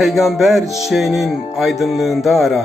Peygamber çiçeğinin aydınlığında ara,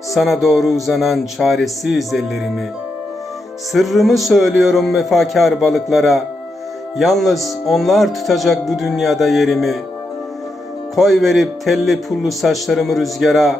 sana doğru uzanan çaresiz ellerimi. Sırrımı söylüyorum vefakar balıklara, yalnız onlar tutacak bu dünyada yerimi. Koy verip telli pullu saçlarımı rüzgara,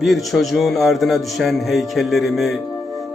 bir çocuğun ardına düşen heykellerimi,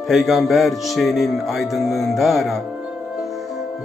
peygamber çiçeğinin aydınlığında ara.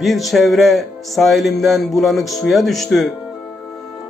Bir çevre sahilimden bulanık suya düştü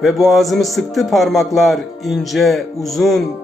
ve boğazımı sıktı parmaklar ince, uzun.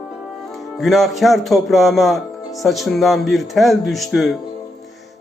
Günahkar toprağıma saçından bir tel düştü.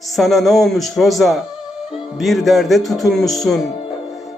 Sana ne olmuş Roza? Bir derde tutulmuşsun.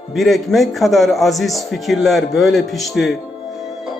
Bir ekmek kadar aziz fikirler böyle pişti.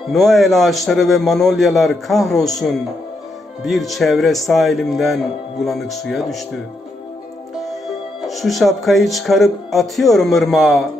Noel ağaçları ve manolyalar kahrolsun. Bir çevre sahilimden bulanık suya düştü. Şu şapkayı çıkarıp atıyorum ırmağa.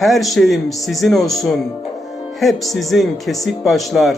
Her şeyim sizin olsun. Hep sizin kesik başlar.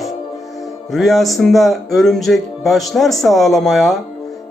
Rüyasında örümcek başlarsa ağlamaya,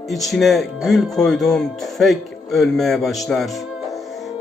içine gül koyduğum tüfek ölmeye başlar.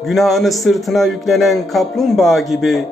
Günahını sırtına yüklenen kaplumbağa gibi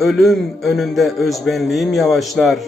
ölüm önünde özbenliğim yavaşlar.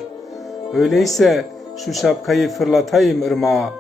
Öyleyse şu şapkayı fırlatayım ırmağa.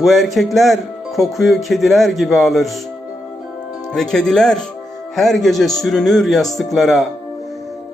Bu erkekler kokuyu kediler gibi alır. Ve kediler her gece sürünür yastıklara.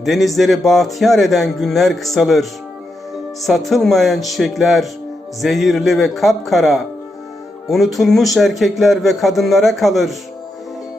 Denizleri bahtiyar eden günler kısalır. Satılmayan çiçekler zehirli ve kapkara. Unutulmuş erkekler ve kadınlara kalır.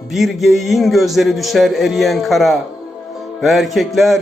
Bir geyiğin gözleri düşer eriyen kara. Ve erkekler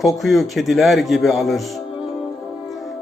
kokuyu kediler gibi alır.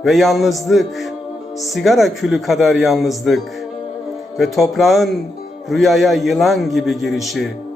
Ve yalnızlık sigara külü kadar yalnızlık ve toprağın rüyaya yılan gibi girişi.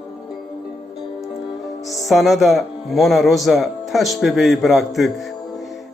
Sana da Mona Rosa taş bebeği bıraktık.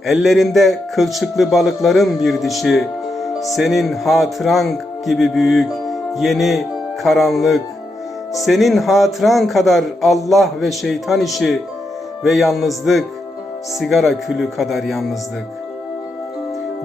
Ellerinde kılçıklı balıkların bir dişi. Senin hatıran gibi büyük, yeni, karanlık. Senin hatıran kadar Allah ve şeytan işi ve yalnızlık, sigara külü kadar yalnızlık.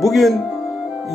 Bugün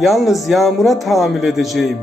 yalnız yağmura tahammül edeceğim.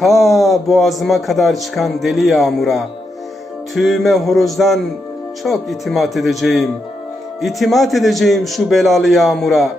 Ta boğazıma kadar çıkan deli yağmura. Tüyüme horozdan çok itimat edeceğim. İtimat edeceğim şu belalı yağmura.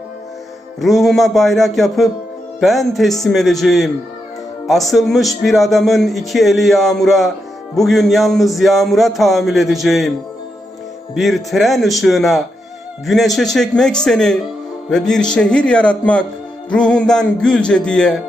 Ruhuma bayrak yapıp ben teslim edeceğim. Asılmış bir adamın iki eli yağmura, bugün yalnız yağmura tahammül edeceğim. Bir tren ışığına, güneşe çekmek seni ve bir şehir yaratmak ruhundan gülce diye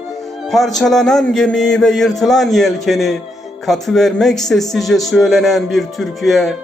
parçalanan gemiyi ve yırtılan yelkeni katı vermek sessizce söylenen bir türküye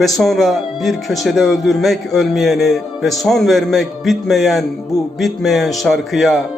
ve sonra bir köşede öldürmek ölmeyeni ve son vermek bitmeyen bu bitmeyen şarkıya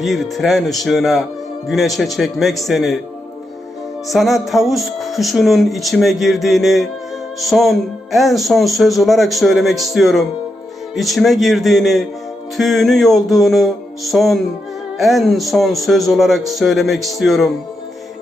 bir tren ışığına güneşe çekmek seni sana tavus kuşunun içime girdiğini son en son söz olarak söylemek istiyorum. İçime girdiğini, tüyünü yolduğunu son en son söz olarak söylemek istiyorum.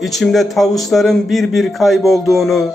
İçimde tavusların bir bir kaybolduğunu,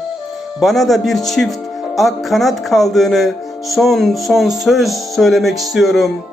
bana da bir çift ak kanat kaldığını son son söz söylemek istiyorum.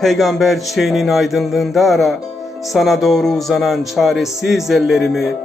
Peygamber çiçeğinin aydınlığında ara, sana doğru uzanan çaresiz ellerimi.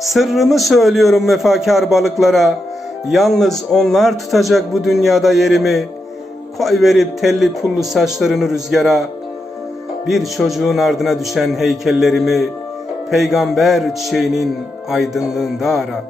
Sırrımı söylüyorum vefakar balıklara, yalnız onlar tutacak bu dünyada yerimi. Koy verip telli pullu saçlarını rüzgara, bir çocuğun ardına düşen heykellerimi, peygamber çiçeğinin aydınlığında ara.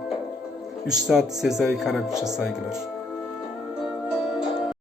Üstad Sezai Karakuş'a saygılar.